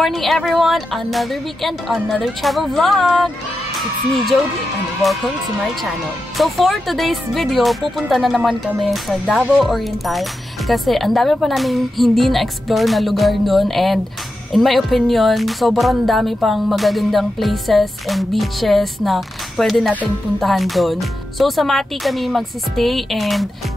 morning everyone! Another weekend, another travel vlog! It's me, Jody, and welcome to my channel. So for today's video, pupunta na naman kami sa Davao Oriental kasi ang dami pa namin hindi na-explore na lugar doon and in my opinion, sobrang dami pang magagandang places and beaches na pwede natin puntahan doon. So sa Mati kami magsistay and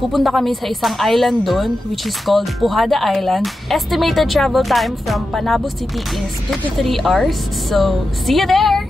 pupunta kami sa isang island doon which is called Puhada Island. Estimated travel time from Panabo City is 2 to 3 hours. So see you there!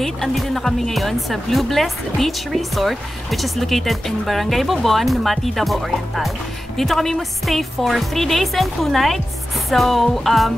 Update, andito na kami ngayon sa Blue Bless Beach Resort which is located in Barangay Bobon, Mati, Davao Oriental. Dito kami mag-stay for 3 days and 2 nights. So, um,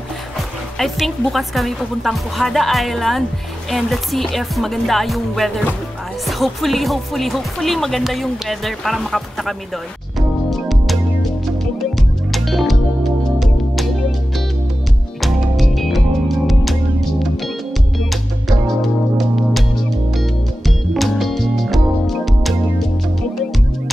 I think bukas kami pupuntang Puhada Island and let's see if maganda yung weather bukas. Hopefully, hopefully, hopefully maganda yung weather para makapunta kami doon.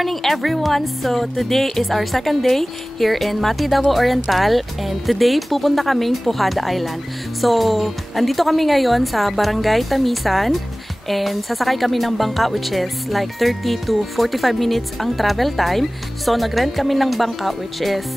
Morning everyone! So today is our second day here in Mati Davao Oriental and today pupunta kaming Puhada Island. So andito kami ngayon sa Barangay Tamisan and sasakay kami ng bangka which is like 30 to 45 minutes ang travel time. So nagrent kami ng bangka which is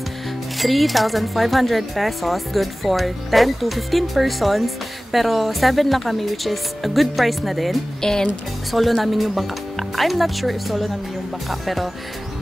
3,500 pesos, good for 10 to 15 persons. Pero 7 lang kami which is a good price na din. And solo namin yung bangka. I'm not sure if solo namin yung bangka pero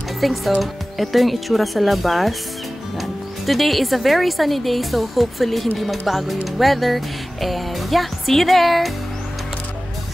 I think so. Ito yung itsura sa labas. Yan. Today is a very sunny day so hopefully hindi magbago yung weather. And yeah, see you there!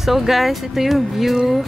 So guys, ito yung view.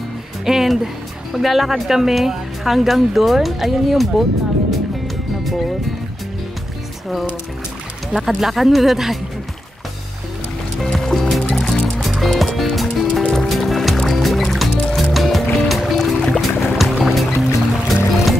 And maglalakad kami hanggang doon. Ayun yung boat namin, na boat. So, lakad-lakad muna tayo.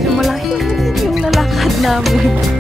Yung malaki yung lalakad namin.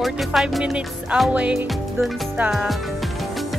45. 45 minutes away dun sa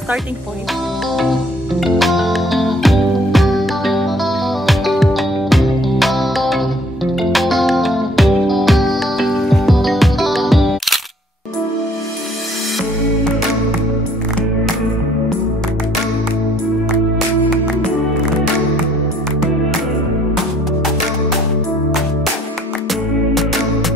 starting point.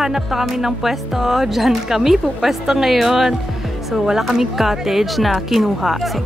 Nakahanap na kami ng pwesto. Diyan kami po pwesto ngayon. So, wala kaming cottage na kinuha. So,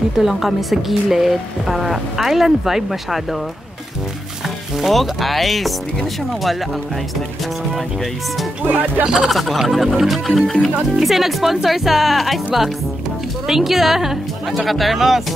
Dito lang kami sa gilid para island vibe masyado. Og ice. Di ka na siya mawala ang ice na rin sa money guys. Sa puhada. Kasi nag-sponsor sa Icebox. Thank you ah. At saka thermos.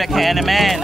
Backhand naman.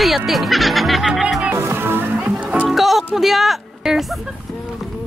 Kaya ti. Coke mo diya. Cheers.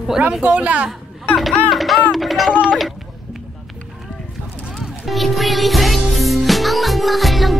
Ram cola. It really hurts ang magmahal ng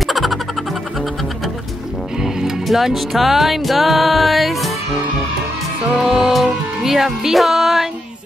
Lunch time, guys. So, we have bihon,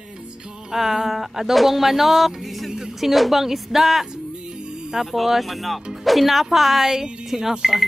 ah, adobong manok, sinugbang isda, tapos tinapay, tinapay.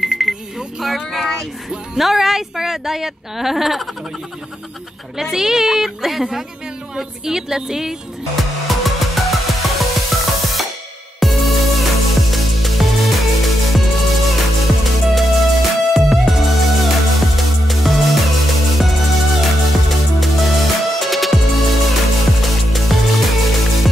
No rice para diet. let's eat. let's eat, let's eat.